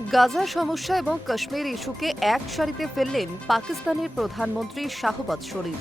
গাজা সমস্যা এবং কাশ্মীর ইস্যুকে এক সারিতে ফেললেন পাকিস্তানের প্রধানমন্ত্রী শাহবাজ শরীফ।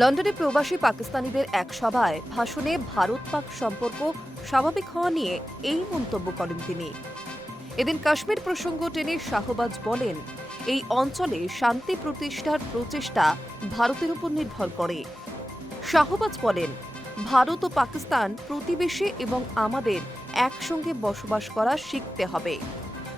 লন্ডনে প্রবাসী পাকিস্তানিদের এক সভায় ভাষণে ভারত পাক সম্পর্ক স্বাভাবিক হওয়া নিয়ে এই মন্তব্য করেন তিনি। এদিন কাশ্মীর প্রসঙ্গ টেনে শাহবাজ বলেন, এই অঞ্চলে শান্তি প্রতিষ্ঠার প্রচেষ্টা ভারতের উপর নির্ভর করে। শাহবাজ বলেন, ভারত ও পাকিস্তান প্রতিবেশী এবং আমাদের একসঙ্গে বসবাস করা শিখতে হবে।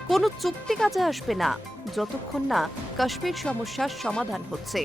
কোনো চুক্তি কাজে আসবে না, যতক্ষণ না কাশ্মীর সমস্যার সমাধান হচ্ছে।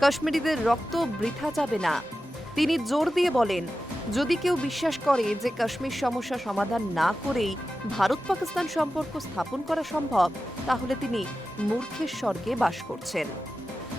কাশ্মীরিদের রক্ত বৃথা যাবে না। তিনি জোর দিয়ে বলেন, যদি কেউ বিশ্বাস করে যে কাশ্মীর সমস্যা সমাধান না করেই ভারত পাকিস্তান সম্পর্ক স্থাপন করা সম্ভব, তাহলে তিনি মূর্খের স্বর্গে বাস করছেন।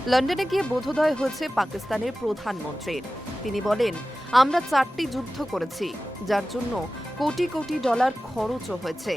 লন্ডনে গিয়ে বোধোদয় হয়েছে পাকিস্তানের প্রধানমন্ত্রীর। তিনি বলেন, আমরা চারটি যুদ্ধ করেছি, যার জন্য কোটি কোটি ডলার খরচও হয়েছে।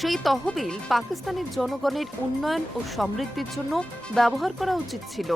সেই তহবিল পাকিস্তানের জনগণের উন্নয়ন ও সমৃদ্ধির জন্য ব্যবহার করা উচিত ছিল।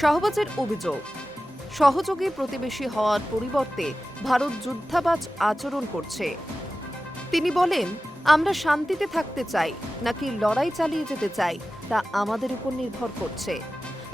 শাহবাজের অভিযোগ, সহযোগী প্রতিবেশী হওয়ার পরিবর্তে ভারত যুদ্ধাবাজ আচরণ করছে। তিনি বলেন, আমরা শান্তিতে থাকতে চাই, নাকি লড়াই চালিয়ে যেতে চাই, তা আমাদের উপর নির্ভর করছে।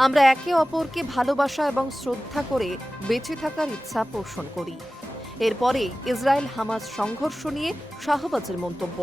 আমরা একে অপরকে ভালোবাসা এবং শ্রদ্ধা করে বেঁচে থাকার ইচ্ছা পোষণ করি। এরপরে ইসরায়েল হামাজ সংঘর্ষ নিয়ে শাহবাজের মন্তব্য।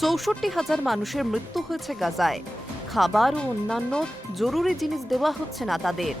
চৌষট্টি হাজার মানুষের মৃত্যু হয়েছে গাজায়। খাবার ও অন্যান্য জরুরি জিনিস দেওয়া হচ্ছে না তাদের।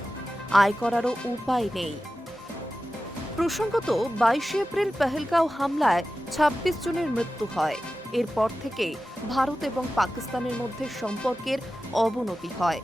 আয় করারও উপায় নেই। প্রসঙ্গত, বাইশে এপ্রিল পেহেলগাঁও হামলায় ২৬ জনের মৃত্যু হয়। এরপর থেকে ভারত এবং পাকিস্তানের মধ্যে সম্পর্কের অবনতি হয়।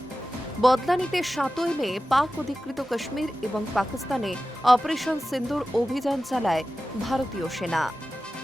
বদলা নিতে সাতই মে পাক অধিকৃত কাশ্মীর এবং পাকিস্তানে অপারেশন সিন্দুর অভিযান চালায় ভারতীয় সেনা।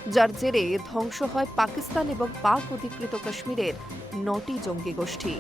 যার জেরে ধ্বংস হয় পাকিস্তান এবং পাক অধিকৃত কাশ্মীরের নটি জঙ্গি গোষ্ঠী।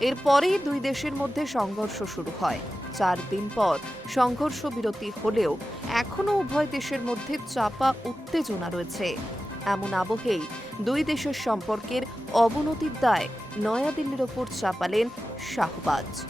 এরপরেই দুই দেশের মধ্যে সংঘর্ষ শুরু হয়। চার দিন পর সংঘর্ষ বিরতি হলেও এখনও উভয় দেশের মধ্যে চাপা উত্তেজনা রয়েছে। এমন আবহেই দুই দেশের সম্পর্কের অবনতির দায় নয়াদিল্লির ওপর চাপালেন শাহবাজ।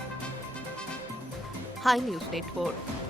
Hi News Network.